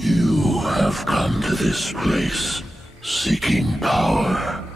You have come to this place seeking power.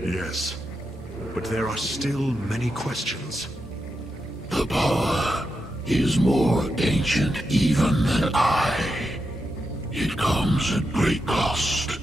Yes. But there are still many questions. The power is more ancient even than I. It comes at great cost.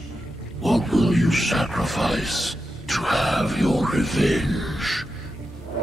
What will you sacrifice to have your revenge?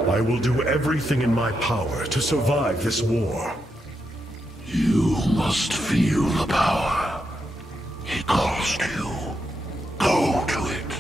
I will do everything in my power to survive this war. You must feel the power. He calls to you. Go to it.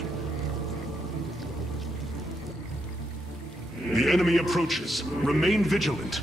The enemy approaches. Remain vigilant.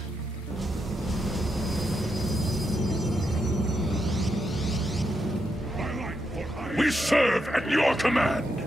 We serve at your command.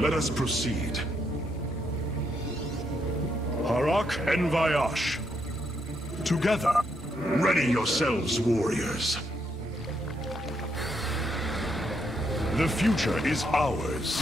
Let us proceed. Harak and Vayash. Together, ready yourselves, warriors. The future is ours.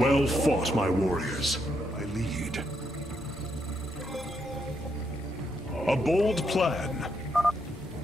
Well fought, my warriors. I lead. A bold plan.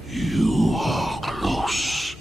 You are close.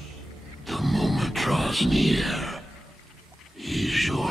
The moment draws near.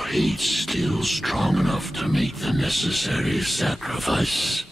Hate still strong enough to make the necessary sacrifice?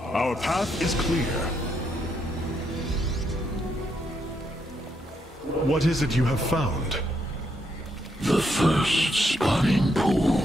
Our path is clear. What is it you have found? The first spawning pool.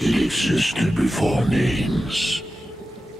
It existed before names.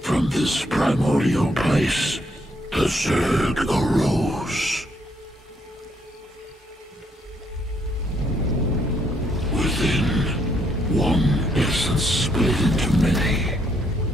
From this primordial place, the Zerg arose. One essence split into many.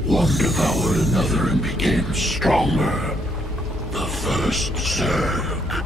One devoured another and became stronger. The first Zerg.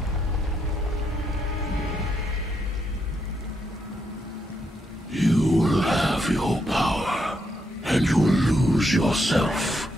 You will have your power, and you will lose yourself.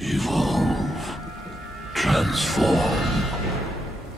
Evolve. Transform.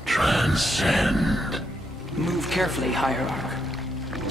Transcend. Move carefully, Hierarch.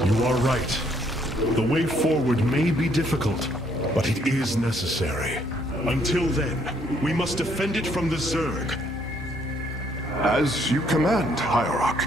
You are right. The way forward may be difficult, but it is necessary. Until then, we must defend it from the Zerg. As you command, Hierarch.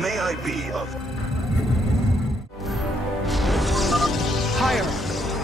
May I be of...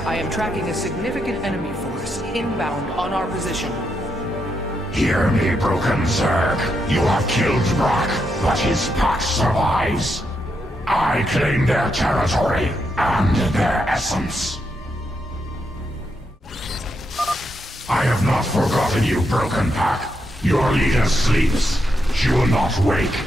I am tracking a significant enemy force inbound on our position. Hear me, Broken Zerg. You have killed Brakk, but his pack survives. I claim their territory and their essence. I have not forgotten you, Broken Pack. Your leader sleeps. She will not wake.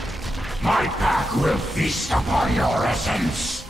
My pack will feast upon your essence.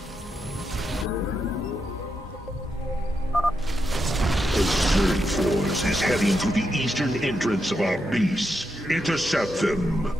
The force is heading to the eastern entrance of our base. Intercept them.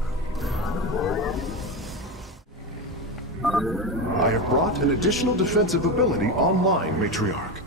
I have brought an additional defensive ability online, Matriarch.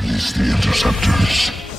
Release the interceptors.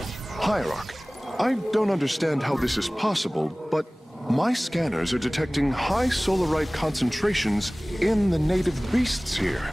Hierarch, I don't understand how this is possible, but my scanners are detecting high solarite concentrations in the native beasts here.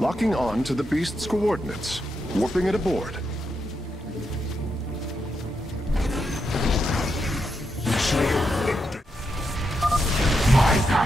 Locking on to the beast's coordinates, warping it aboard.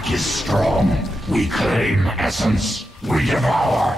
My pack is strong. We claim essence. We devour.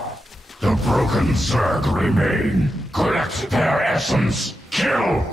The broken Zerg remain. Collect their essence. Kill!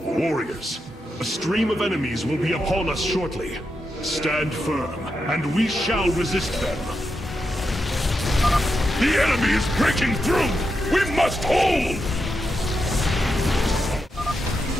Warriors, a stream of enemies will be upon us shortly. Stand firm, and we shall resist them. The enemy is breaking through! We must hold!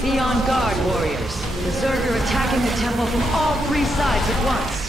Be on guard, warriors. The Zerg are attacking the temple from all three sides at once.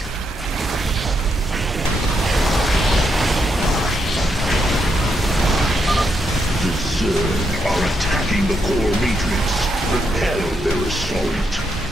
Zerg are attacking the core matrix. Repel their assault.